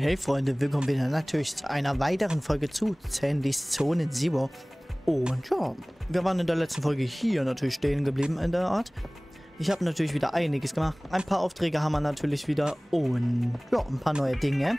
Hey Freunde, willkommen wieder natürlich zu einer weiteren Folge zu Sandys Zone Zero. Und ja, wir waren in der letzten Folge hier natürlich stehen geblieben in der Art. Ich habe natürlich wieder einiges gemacht. Ein paar Aufträge haben wir natürlich wieder und ja, ein paar neue Dinge.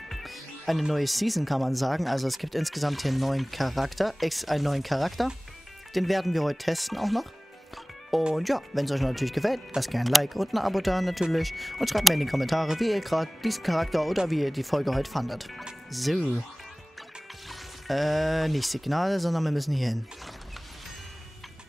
Eine neue Season kann man sagen. Also es gibt insgesamt hier einen neuen Charakter, ex einen neuen Charakter. Den werden wir heute testen auch noch. Und ja, wenn es euch natürlich gefällt, lasst gerne ein Like und ein Abo da natürlich. Und schreibt mir in die Kommentare, wie ihr gerade diesen Charakter oder wie ihr die Folge heute fandet. So. Äh, nicht Signale, sondern wir müssen hier hin.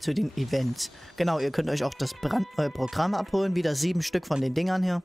Zu den Events. Genau, ihr könnt euch auch das brandneue Programm abholen. Wieder sieben Stück von den Dingern hier.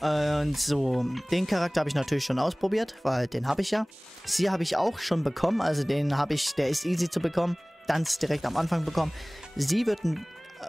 Und so, den Charakter habe ich natürlich schon ausprobiert, weil den habe ich ja. Sie habe ich auch schon bekommen, also den habe ich, der ist easy zu bekommen. Ganz direkt am Anfang bekommen. Sie wird,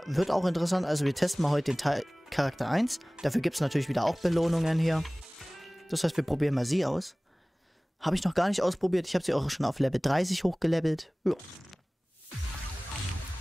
wird auch interessant, also wir testen mal heute den Teil Charakter 1. Dafür gibt es natürlich wieder auch Belohnungen hier. Das heißt, wir probieren mal sie aus. Habe ich noch gar nicht ausprobiert. Ich habe sie auch schon auf Level 30 hochgelevelt. Ja.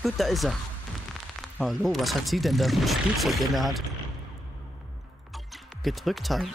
Gut, da ist er. Hallo, was hat sie denn da für ein Spielzeug in der Hand? Gedrückt halten.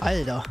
Alter.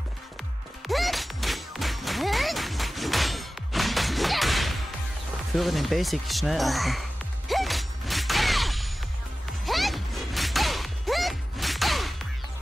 Führe den Basic schnell an.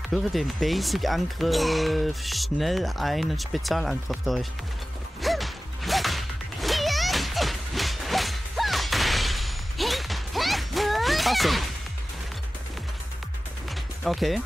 Führe den Basic-Angriff schnell einen Spezialangriff durch. Achso. Okay.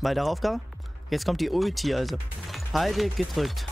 Weitere Aufgabe. Jetzt kommt die Ulti also. Halte gedrückt.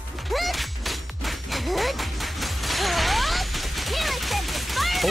Oh.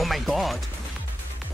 Oh mein Gott.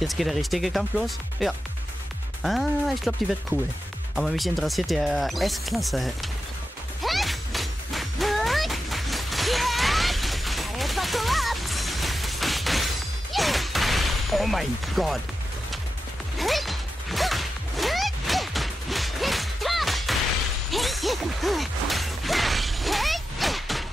Jetzt geht der richtige Kampf los. Ja. Ah, ich glaube, die wird cool. Aber mich interessiert der S-Klasse. Oh mein Gott.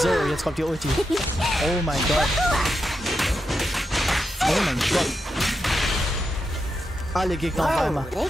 So, jetzt kommt die Ulti. Oh mein Gott. Oh mein Gott. Alle Gegner auf einmal. Oh,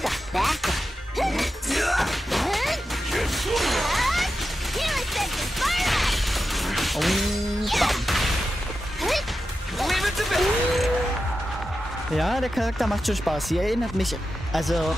Ja, der Charakter macht schon Spaß. Sie erinnert mich, also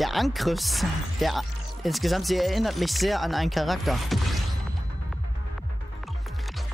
der Angriffs, der insgesamt, sie erinnert mich sehr an einen Charakter.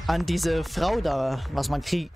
An diese Frau da, was man krieg,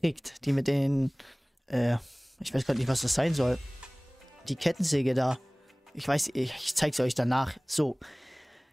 kriegt, die mit den, äh, ich weiß gerade nicht, was das sein soll. Die Kettensäge da. Ich weiß, ich, ich zeige sie euch danach. So,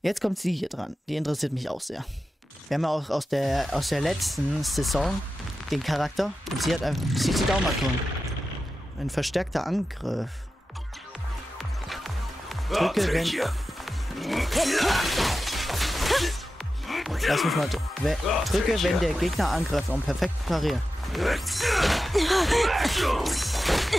jetzt kommt sie hier dran. Die interessiert mich auch sehr. Wir haben ja auch aus der, aus der letzten Saison den Charakter. Und sie hat einfach. Sie sieht auch mal tun. Ein verstärkter Angriff. Drücke, wenn. Lass mich mal. Drücke, wenn der Gegner angreift, um perfekt parieren.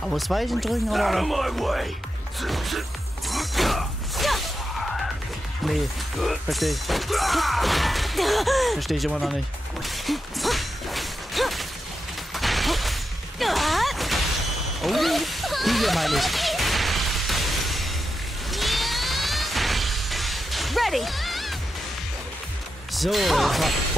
Ausweichen drücken oder? Nee, verstehe ich. Verstehe ich immer noch nicht. Oh, die hier meine ich. Ready. So, oh,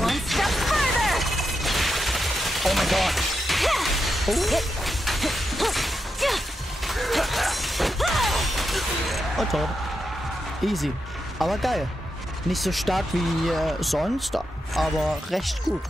One step further. oh mein Gott. Oh. Und tot. Easy. Aber geil. Nicht so stark wie äh, sonst, aber recht gut.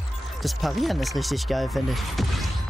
Das Parieren ist richtig geil, finde ich.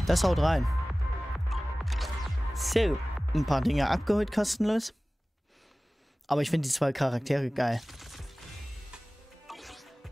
Das haut rein. So. Ein paar Dinge abgeholt, kostenlos. Aber ich finde die zwei Charaktere geil.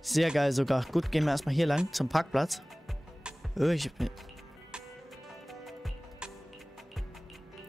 Sehr geil sogar. Gut, gehen wir erstmal hier lang zum Parkplatz. Oh, ich hab.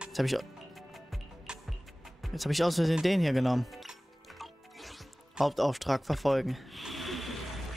Jetzt habe ich... Jetzt habe ich aus Versehen den hier genommen. Hauptauftrag verfolgen.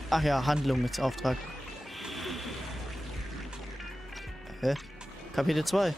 Ach ja, Handlungsauftrag. Hä? Kapitel 2.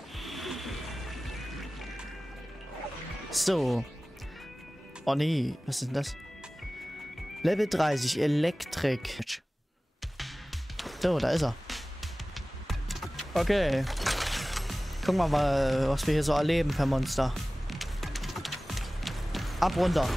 So. Oh nee, was ist denn das? Level 30, Elektrik. So, da ist er. Okay. Gucken wir mal, was wir hier so erleben per Monster. Ab runter.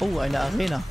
Oh, eine Arena.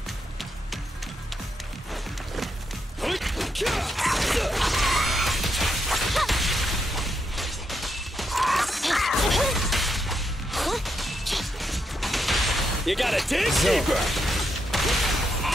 You gotta dig deeper.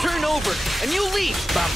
Turn over and you leap. Bam.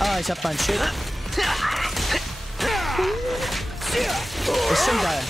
Ah, ich hab mein Schild. Ist schon geil.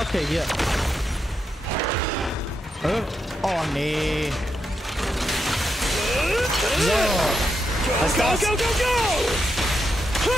Okay, hier. Äh? Oh, nee. So. Was ist Go, das? go, go, go!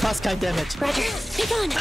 Fast kein Damage. Roger. Be gone.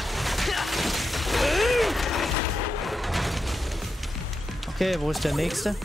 Okay, wo ist der nächste?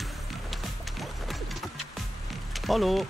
Hallo.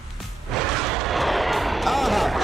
Aha.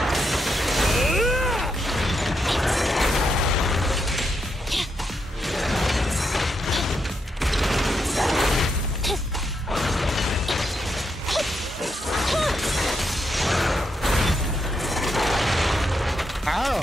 Au.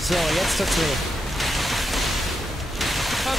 So, jetzt dazu. All.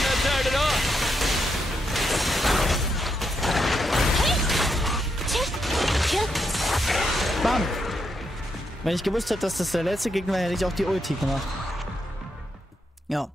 Bam. Wenn ich gewusst hätte, dass das der letzte Gegner war, hätte ich auch die Ulti gemacht. Ja.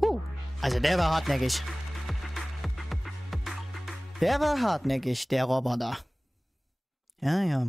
Puh. Also der war hartnäckig. Der war hartnäckig, der Roboter. Ja, ja.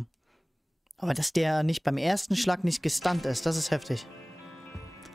Aber dass der nicht beim ersten Schlag nicht gestunt ist, das ist heftig.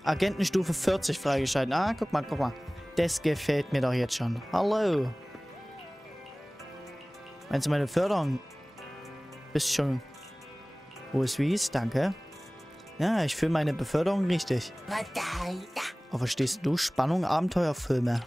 Agentenstufe 40 freigeschalten. Ah, guck mal, guck mal. Das gefällt mir doch jetzt schon. Hallo. Meinst du meine Förderung? Bist schon... Wo ist Wies? Danke. Ja, ich fühle meine Beförderung richtig. Oh, verstehst du? Spannung, Abenteuer, Filme.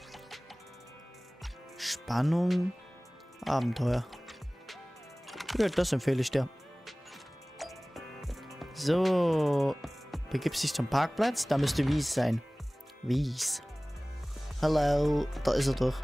Spannung, Abenteuer. Ja, das empfehle ich dir. So. Begibst dich zum Parkplatz. Da müsste Wies sein. Wies. Hallo. Da ist er doch.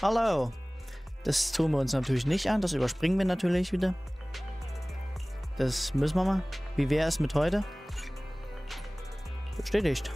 Hallo. Das tun wir uns natürlich nicht an. Das überspringen wir natürlich wieder. Das müssen wir mal. Wie wäre es mit heute? Bestätigt.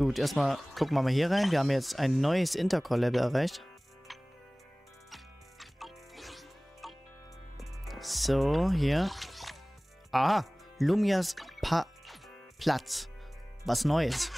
Gut, erstmal gucken wir mal hier rein. Wir haben jetzt ein neues Intercore-Level erreicht. So, hier. Ah, Lumias pa Platz. Was Neues.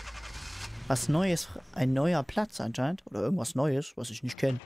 Was Neues. Ein neuer Platz anscheinend. Oder irgendwas Neues, was ich nicht kenne.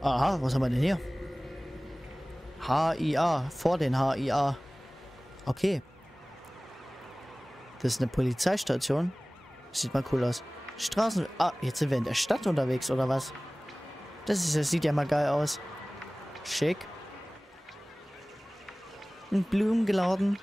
Aha, was haben wir denn hier? HIA. Vor den HIA. Okay. Das ist eine Polizeistation. Sieht mal cool aus. Straßen... Ah, jetzt sind wir in der Stadt unterwegs, oder was? Das, ist, das sieht ja mal geil aus. Schick. Ein Blumenladen.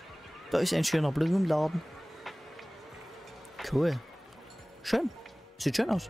Da ist ein schöner Blumenladen. Cool. Schön. Sieht schön aus.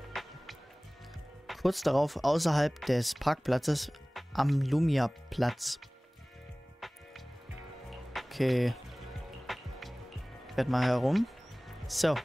Kurz darauf außerhalb des Parkplatzes am Lumia-Platz. Okay. Werd mal herum. So.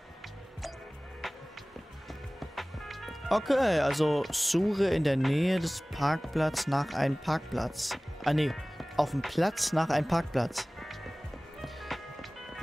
Okay, also suche in der Nähe des Parkplatzes nach einem Parkplatz. Ah, nee. Auf dem Platz nach einem Parkplatz.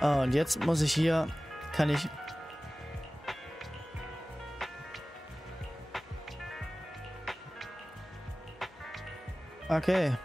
Ah, und jetzt muss ich hier... Kann ich... Okay.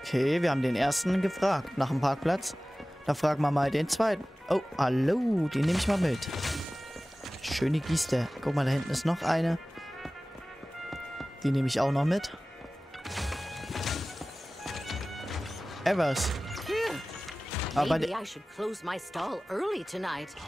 Okay, wir haben den ersten gefragt nach dem Parkplatz. Da fragen wir mal den zweiten. Oh, hallo, die nehme ich mal mit. Schöne Giste. Guck mal, da hinten ist noch eine. Die nehme ich auch noch mit. Evers. Aber.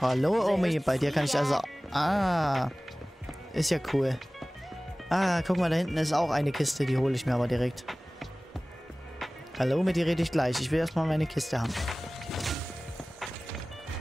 Hallo Omi, bei dir kann ich also... Ah, ist ja cool. Ah, guck mal, da hinten ist auch eine Kiste, die hole ich mir aber direkt. Hallo, mit dir rede ich gleich. Ich will erstmal meine Kiste haben.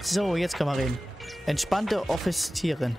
So, jetzt können wir reden. Entspannte Offizierin.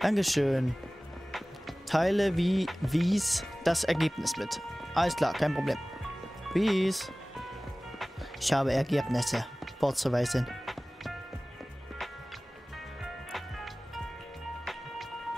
Dankeschön. Teile wie Wies das Ergebnis mit. Alles klar, kein Problem. Wies. Ich habe Ergebnisse vorzuweisen.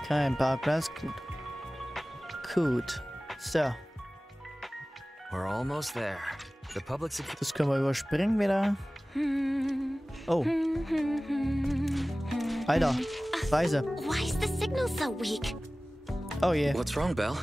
Kein Parkplatz. Gut. Gut. So, das können wir überspringen wieder. Oh. Alter, Reise. Why is the signal so weak? Oh yeah. What's wrong, Belle?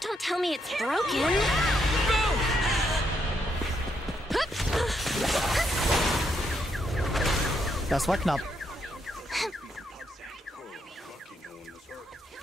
Don't tell me it's broken. Das war knapp.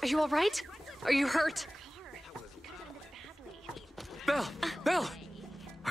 Are you all right? Are you hurt? Belle! Belle!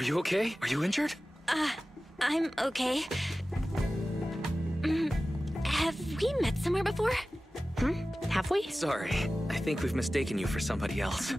Are you okay? Are you injured? I'm okay. Mm, Have we met somewhere before? Hmm? Have we? Sorry. I think we've mistaken you for somebody else.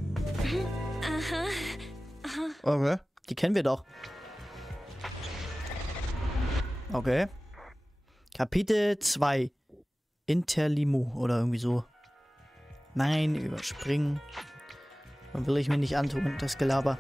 Okay. Die kennen wir doch. Okay. Kapitel 2. Interlimo oder irgendwie so. Nein, überspringen. Dann will ich mir nicht antun, das Gelaber.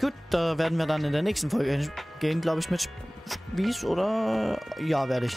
Gut, da werden wir dann in der nächsten Folge gehen, glaube ich, mit Spieß oder... Ja, werde ich.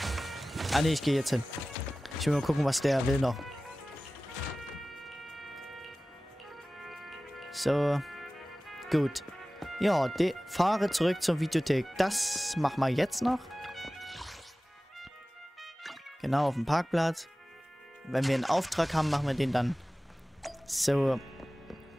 Ah, nee, ich gehe jetzt hin. Ich will mal gucken, was der will noch. So. Gut. Ja, fahre zurück zur Videothek. Das machen wir jetzt noch. Genau, auf dem Parkplatz. Wenn wir einen Auftrag haben, machen wir den dann. So.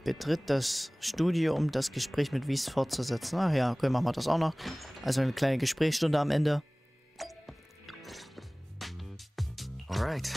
Betritt das Studio, um das Gespräch mit Wies fortzusetzen. Ach ja, okay, machen wir das auch noch. Also eine kleine Gesprächsstunde am Ende. Alright.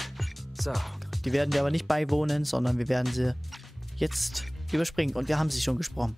So, Die werden wir aber nicht beiwohnen, sondern wir werden sie jetzt überspringen. Und wir haben sie schon gesprochen.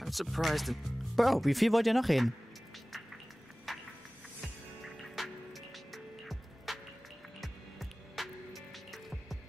I'm surprised. Bro, wie viel wollt ihr noch reden?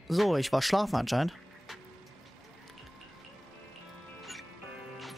So, ich war schlafen anscheinend.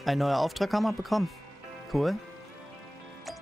Ein neuer Auftrag haben wir bekommen. Cool.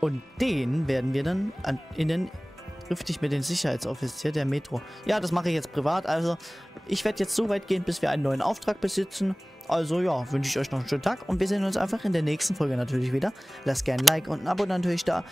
Und den werden wir dann an, in den trifft mit den Sicherheitsoffizier der Metro. Ja, das mache ich jetzt privat. Also, ich werde jetzt so weit gehen, bis wir einen neuen Auftrag besitzen. Also ja, wünsche ich euch noch einen schönen Tag und wir sehen uns einfach in der nächsten Folge natürlich wieder. Lasst gerne ein Like und ein Abo natürlich da.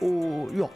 Oh, ja.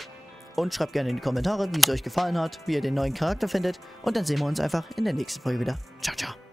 Und schreibt gerne in die Kommentare, wie es euch gefallen hat, wie ihr den neuen Charakter findet. Und dann sehen wir uns einfach in der nächsten Folge wieder. Ciao, ciao.